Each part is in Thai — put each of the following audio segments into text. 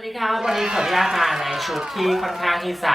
วัสดีครับวันนี้ขออนุญาตมาในชุดที่ค่อนข้างที่จะ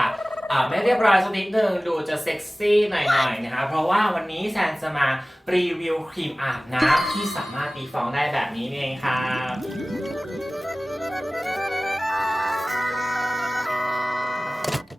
ไม่เรียบร้อยสักนิดนึงดูจะเซ็กซี่หน่อยๆนะครับเพราะว่าวันนี้แซนจะมารีวิวครีมอาบน้ำที่สามารถตีฟองได้แบบนี้เองครับ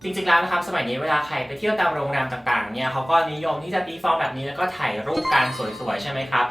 จริงๆแล้วนะครับสมัยนี้เวลาใครไปเที่ยวตามโรงแรมต่างๆเนี่ยเขาก็นิยมที่จะตีฟองแบบนี้แล้วก็ถ่ายรูปกันสวยๆใช่ไหมครับ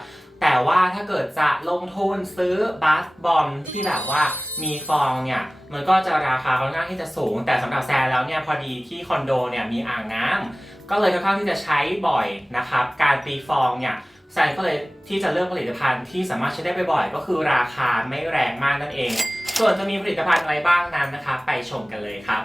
ว่าถ้าเกิดจะลงทุนซื้อบาสบอมที่แบบว่ามีฟองเนี่ยมันก็จะราคาค่อนข้างที่จะสูง แต่สำหรับแซนแล้วเนี่ยพอดีที่คอนโดเนี่ยมีอ่างน้ำก็เลยค่อนข้างที่จะใช้บ่อยนะครับการตีฟองเนี่ยแซนก็เลยที่จะเลือกผลิตภัณฑ์ที่สามารถใช้ได้บ่อยๆก็คือราคาไม่แรงมากนั่นเอง ส่วนจะมีผลิตภัณฑ์อะไรบ้างนั้นนะครับไปชมกันเลยครับ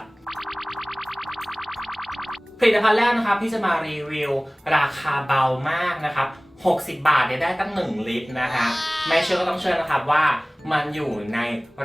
ผลิตภัณฑ์แรกนะครับที่จะมารีวิวราคาเบามากนะครับ 60 บาทเนี่ยได้ตั้ง 1 ลิตรนะฮะไม่เชื่อก็ต้องเชื่อนะครับว่ามันอยู่ใน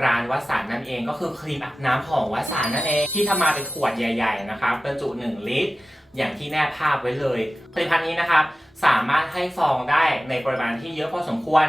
ร้านวัสันต์นั่นเองก็คือครีมอาบน้ำของวัสันต์นั่นเองที่ทำมาเป็นขวดใหญ่ ๆ นะครับบรรจุ 1 ลิตร อย่างที่แนบภาพไว้เลยผลิตภัณฑ์นี้นะครับสามารถให้ฟองได้ในปริมาณที่เยอะพอสมควร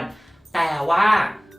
แต่ว่า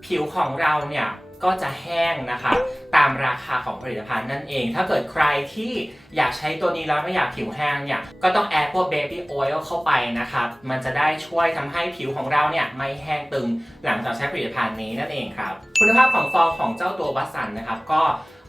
ผิวของเราเนี่ย ก็จะแห้งนะครับตามราคาของผลิตภัณฑ์นั่นเอง ถ้าเกิดใครที่อยากใช้ตัวนี้แล้วไม่อยากผิวแห้งเนี่ยก็ต้องแอดพวกเบบี้ออยล์เข้าไปนะครับมันจะได้ช่วยทำให้ผิวของเราเนี่ยไม่แห้งตึงหลังจากใช้ผลิตภัณฑ์นี้นั่นเองครับ คุณภาพของฟองของเจ้าตัววัสสันนะครับก็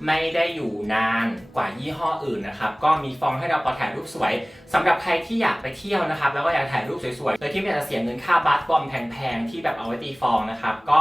ไม่ได้อยู่นานกว่ายี่ห้ออื่นนะครับ ก็มีฟองให้เราพอถ่ายรูปสวยสำหรับใครที่อยากไปเที่ยวนะครับ แล้วก็อยากถ่ายรูปสวยๆ โดยที่ไม่อยากจะเสียเงินค่าบัสบอมแพงๆ ที่แบบเอาไว้ตีฟองนะครับ ก็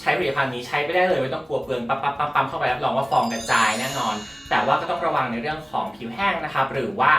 ใช้ผลิตภัณฑ์นี้ใช้ไม่ได้เลยไม่ต้องกลัวเปลืองปั๊บปั๊บปั๊บปั๊บเข้าไปรับรองว่าฟองกระจายแน่นอน แต่ว่าก็ต้องระวังในเรื่องของผิวแห้งนะครับ หรือว่า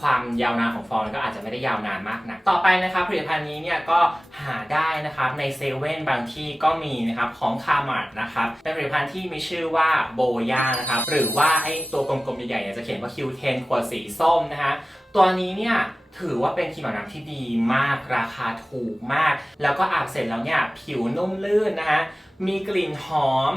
ความยาวนานของฟองก็อาจจะไม่ได้ยาวนานมากนะต่อไปนะครับผลิตภัณฑ์นี้เนี่ยก็หาได้นะครับในเซเว่นบางที่ก็มีนะครับของคาร์มาร์นะครับเป็นผลิตภัณฑ์ที่มีชื่อว่าโบย่านะครับหรือว่าไอตัวกลมๆใหญ่ๆเนี่ยจะเขียนว่า Q10 ขวดสีส้มนะฮะตัวนี้เนี่ย ถือว่าเป็นครีมอาบน้ำที่ดีมากราคาถูกมาก แล้วก็อาบเสร็จแล้วเนี่ยผิวนุ่มลื่นนะฮะมีกลิ่นหอม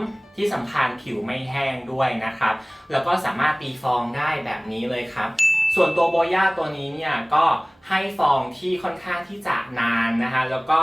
ที่สำคัญผิวไม่แห้งด้วยนะครับ แล้วก็สามารถตีฟองได้แบบนี้เลยครับ ส่วนตัวโบย่าตัวนี้เนี่ยก็ให้ฟองที่ค่อนข้างที่จะนานนะฮะแล้วก็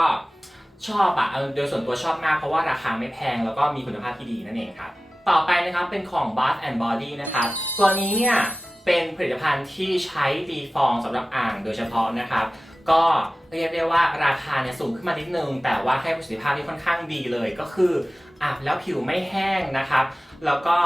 ชอบอะโดยส่วนตัวชอบมากเพราะว่าราคาไม่แพงแล้วก็มีคุณภาพที่ดีนั่นเองครับ ต่อไปนะครับเป็นของ Bath and Body นะครับตัวนี้เนี่ย เป็นผลิตภัณฑ์ที่ใช้ตีฟองสำหรับอ่างโดยเฉพาะนะครับก็เรียกได้ว่าราคาเนี่ยสูงขึ้นมานิดนึง แต่ว่าให้ประสิทธิภาพที่ค่อนข้างดีเลยก็คืออาบแล้วผิวไม่แห้งนะครับ แล้วก็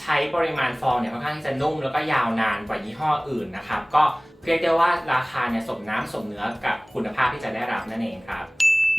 ใช้ปริมาณฟองเนี่ยค่อนข้างที่จะนุ่มแล้วก็ยาวนานกว่ายี่ห้ออื่นนะครับ ก็เรียกได้ว่าราคาเนี่ยสมน้ำสมเนื้อกับคุณภาพที่จะได้รับนั่นเองครับ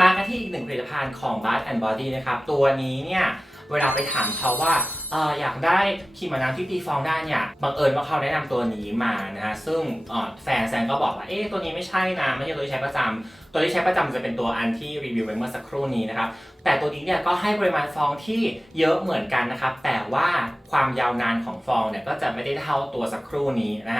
มากันที่อีกหนึ่งผลิตภัณฑ์ของ Bath and Body นะครับ ตัวนี้เนี่ยเวลาไปถามเขาว่าเอออยากได้ครีมอาบน้ำที่ตีฟองได้เนี่ยบังเอิญว่าเขาแนะนำตัวนี้มานะฮะซึ่งเอ่อแฟนแซนก็บอกว่าเอ๊ะตัวนี้ไม่ใช่นะไม่ใช่ตัวที่ใช้ประจำตัวที่ใช้ประจำจะเป็นตัวอันที่รีวิวไปเมื่อสักครู่นี้นะครับแต่ตัวนี้เนี่ยก็ให้ปริมาณฟองที่เยอะเหมือนกันนะครับแต่ว่าความยาวนานของฟองเนี่ยก็จะไม่ได้เท่าตัวสักครู่นี้นะ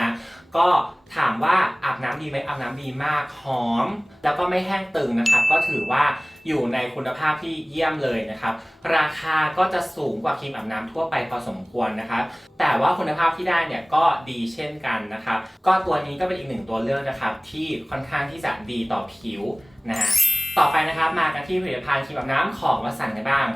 ฮะก็ถามว่าอาบน้ำดีไหมอาบน้ำดีมากหอม แล้วก็ไม่แห้งตึงนะครับ ก็ถือว่าอยู่ในคุณภาพที่เยี่ยมเลยนะครับ ราคาก็จะสูงกว่าครีมอาบน้ำทั่วทั่วไปพอสมควรนะครับ แต่ว่าคุณภาพที่ได้เนี่ยก็ดีเช่นกันนะครับ ก็ตัวนี้ก็เป็นอีกหนึ่งตัวเลือกนะครับ ที่ค่อนข้างที่จะดีต่อผิวนะฮะต่อไปนะครับมากันที่ผลิตภัณฑ์ครีมอาบน้ำของวัสันกันบ้าง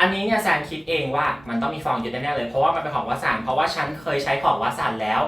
อันนี้เนี่ยแซนคิดเองว่ามันต้องมีฟองเยอะแน่ๆเลยเพราะว่ามันเป็นของวัสันเพราะว่าฉันเคยใช้ของวัสันแล้ว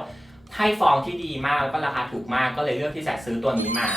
ให้ฟองที่ดีมากแล้วก็ราคาถูกมากก็เลยเลือกที่จะซื้อตัวนี้มา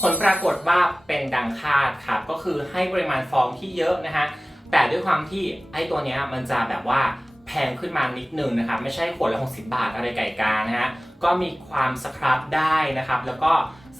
ผลปรากฏว่าเป็นดังคาดครับก็คือให้ปริมาณฟองที่เยอะนะฮะ แต่ด้วยความที่ไอ้ตัวเนี้ยมันจะแบบว่าแพงขึ้นมานิดนึงนะครับไม่ใช่ขวดละ 60 บาทอะไรไก่กานะฮะก็มีความสครับได้นะครับ แล้วก็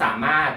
สามารถ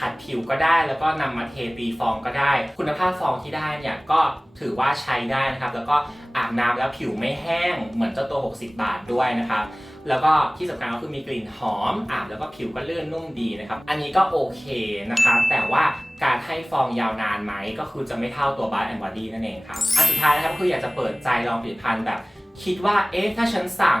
ขัดผิวก็ได้ แล้วก็นำมาเทตีฟองก็ได้ คุณภาพฟองที่ได้เนี่ยก็ถือว่าใช้ได้นะครับแล้วก็อาบน้ำแล้วผิวไม่แห้งเหมือนเจ้าตัว 60 บาทด้วยนะครับแล้วก็ที่สำคัญก็คือมีกลิ่นหอมอาบแล้วก็ผิวก็เลื่อนนุ่มดีนะครับ อันนี้ก็โอเคนะครับ แต่ว่าการให้ฟองยาวนานไหมก็คือจะไม่เท่าตัว Bath and Body นั่นเองครับ อันสุดท้ายนะครับคืออยากจะเปิดใจลองผลิตภัณฑ์แบบ คิดว่าเอ๊ะถ้าฉันสั่ง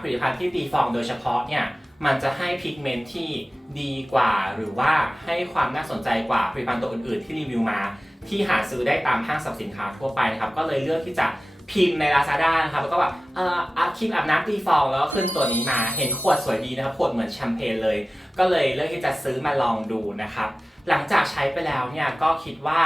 ผลิตภัณฑ์ที่ตีฟองโดยเฉพาะเนี่ย มันจะให้พิกเมนต์ที่ดีกว่า หรือว่าให้ความน่าสนใจกว่าผลิตภัณฑ์ตัวอื่นๆ ที่รีวิวมา ที่หาซื้อได้ตามห้างสรรพสินค้าทั่วไปนะครับ ก็เลยเลือกที่จะพิมพ์ใน Lazada นะครับ แล้วก็แบบเอ่ออาคลิปอาบน้ำตีฟองแล้วก็ขึ้นตัวนี้มา เห็นขวดสวยดีนะครับ ขวดเหมือนแชมเปญเลย ก็เลยเลือกที่จะซื้อมาลองดูนะครับ หลังจากใช้ไปแล้วเนี่ยก็คิดว่า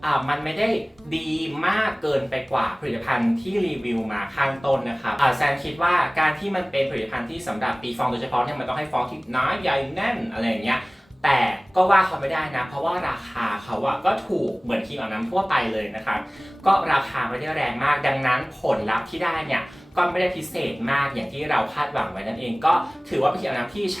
อ่ามันไม่ได้ดีมากเกินไปกว่าผลิตภัณฑ์ที่รีวิวมาข้างต้นนะครับอ่าแซนคิดว่าการที่มันเป็นผลิตภัณฑ์ที่สำหรับตีฟองโดยเฉพาะเนี่ยมันต้องให้ฟองที่หนาใหญ่แน่นอะไรอย่างเงี้ย แต่ก็ว่าเขาไม่ได้นะ เพราะว่าราคาเขาอะก็ถูกเหมือนครีมอาบน้ำทั่วไปเลยนะครับก็ราคาไม่ได้แรงมาก ดังนั้นผลลัพธ์ที่ได้เนี่ยก็ไม่ได้พิเศษมากอย่างที่เราคาดหวังไว้นั่นเอง ก็ถือว่าเป็นครีมอาบน้ำที่ใ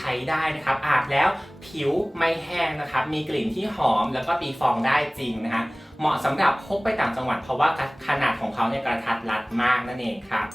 ช้ได้นะครับอาบแล้วผิวไม่แห้งนะครับมีกลิ่นที่หอมแล้วก็ตีฟองได้จริงนะฮะเหมาะสำหรับพกไปต่างจังหวัดเพราะว่าขนาดของเขาเนี่ยกระทัดรัดมากนั่นเองครับ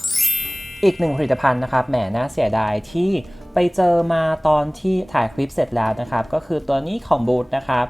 อีกหนึ่งผลิตภัณฑ์นะครับแหมน่าเสียดายที่ ไปเจอมาตอนที่ถ่ายคลิปเสร็จแล้วนะครับ ก็คือตัวนี้ของบูธนะครับ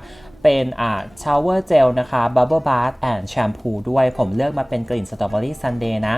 เป็นอ่าชาวเวอร์เจลนะคะบับเบิลบาร์แอนแชมพูด้วยผมเลือกมาเป็นกลิ่นสตรอเบอรี่ซันเดย์นะ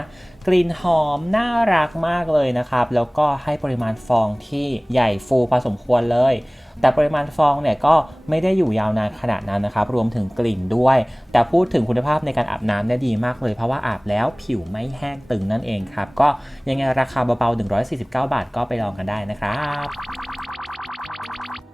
กลิ่นหอมน่ารักมากเลยนะครับ แล้วก็ให้ปริมาณฟองที่ใหญ่ฟูพอสมควรเลย แต่ปริมาณฟองเนี่ยก็ไม่ได้อยู่ยาวนานขนาดนั้นนะครับ รวมถึงกลิ่นด้วย แต่พูดถึงคุณภาพในการอาบน้ำเนี่ยดีมากเลย เพราะว่าอาบแล้วผิวไม่แห้งตึงนั่นเองครับ ก็ยังไงราคาเบาๆ149 บาทก็ไปลองกันได้นะครับ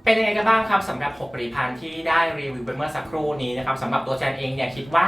เป็นยังไงกันบ้างครับสำหรับ 6 ผลิตภัณฑ์ที่ได้รีวิวไปเมื่อสักครู่นี้นะครับสำหรับตัวแจนเองเนี่ยคิดว่า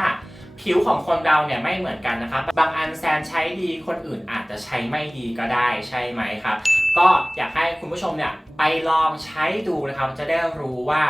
ผิวของคนเราเนี่ยไม่เหมือนกันนะครับ บางอันแซนใช้ดีคนอื่นอาจจะใช้ไม่ดีก็ได้ใช่ไหมครับ ก็อยากให้คุณผู้ชมเนี่ยไปลองใช้ดูนะครับ จะได้รู้ว่า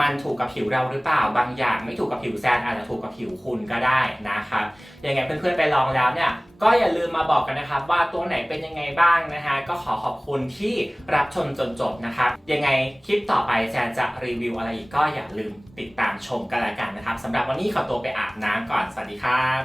มันถูกกับผิวเราหรือเปล่าบางอย่าง ไม่ถูกกับผิวแซนอาจจะถูกกับผิวคุณก็ได้นะครับยังไงเพื่อนๆไปลองแล้วเนี่ยก็อย่าลืมมาบอกกันนะครับ ว่าตัวไหนเป็นยังไงบ้างนะฮะก็ขอขอบคุณที่รับชมจนจบนะครับยังไงคลิปต่อไปแซนจะรีวิวอะไรอีกก็อย่าลืมติดตามชมกันละกันนะครับสำหรับวันนี้ขอตัวไปอาบน้ำก่อนสวัสดีครับ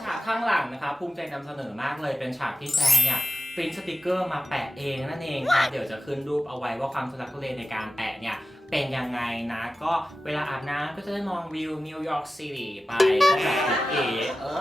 ฉากข้างหลังนะครับภูมิใจนำเสนอมากเลยเป็นฉากที่แซงเนี่ย ปริ้นสติกเกอร์มาแปะเองนั่นเองครับเดี๋ยวจะขึ้นรูปเอาไว้ว่าความทุลักทุเลในการแปะเนี่ยเป็นยังไงนะ ก็เวลาอาบน้ำก็จะได้มองวิวนิวยอร์กซิตี้ไปก็แบบเก๋ๆเออ